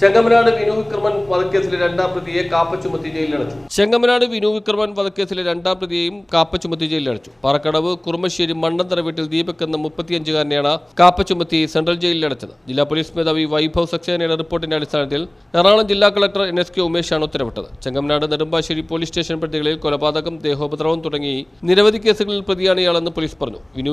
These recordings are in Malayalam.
Chengamanad Vinu Vikraman വധക്കേസിലെ രണ്ടാം പ്രതിയെ കാപ്പ ചുമത്തി ജയിലിലടച്ചു. ചെങ്ങമനാട് വിനു വിക്രമൻ വധക്കേസിലെ രണ്ടാം പ്രതിയെയും കാപ്പ ചുമത്തി ജയിലിലടച്ചു. പാറക്കടവ് കുറുമശ്ശേരി മണ്ണന്തറ വീട്ടിൽ ദീപക് എന്ന മുപ്പത്തിയഞ്ചുകാരനെയാണ് കാപ്പ ചുമത്തി സെൻട്രൽ ജയിലിലടച്ചത്. ജില്ലാ പോലീസ് മേധാവി വൈഭവ് സക്സേനയുടെ റിപ്പോർട്ടിന്റെ അടിസ്ഥാനത്തിൽ എറണാകുളം ജില്ലാ കളക്ടർ എൻ എസ് കെ ഉമേഷാണ് ഉത്തരവിട്ടത്. ചെങ്ങമനാട് നെടുമ്പാശ്ശേരി പോലീസ് സ്റ്റേഷൻ പ്രതികളിൽ കൊലപാതകം ദേഹോപദ്രവം തുടങ്ങി നിരവധി കേസുകളിൽ പ്രതിയാണ് ഇയാളെന്ന് പോലീസ് പറഞ്ഞു. വിനു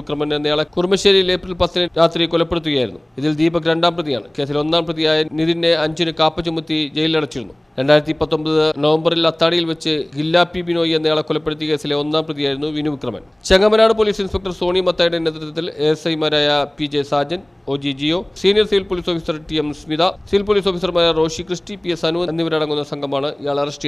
വിക്രമൻ എന്നയാളെ കുറുമശ്ശേരിയിൽ ഏപ്രിൽ പത്തിന് രാത്രി കൊലപ്പെടുത്തുകയായിരുന്നു. ഇതിൽ ദീപക് രണ്ടാം പ്രതിയാണ്. കേസിൽ ഒന്നാം പ്രതിയായ നിതിനെ അഞ്ചിന് കാപ്പ ചുമത്തി ജയിലിലടച്ചിരുന്നു. രണ്ടായിരത്തി പത്തൊമ്പത് നവംബറിൽ അത്താടിയിൽ വെച്ച് ഗില്ലാപ്പി ബിനോയ് എന്നയാളെ കൊലപ്പെടുത്തിയ കേസിലെ ഒന്നാം പ്രതിയായിരുന്നു വിനു വിക്രമൻ. ചെങ്ങമനാട് പോലീസ് ഇൻസ്പെക്ടർ സോണി മത്തായുടെ നേതൃത്വത്തിൽ എസ് ഐമാരായ P J Sajan O G Jio senior civil police officer T M Smitha civil police ഓഫീസർമാരായ റോഷി ക്രിസ്റ്റി പി എസ് അനു എന്നിവരടങ്ങുന്ന സംഘമാണ് ഇയാൾ അറസ്റ്റ്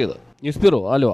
ചെയ്തത്. News bureau Aluva.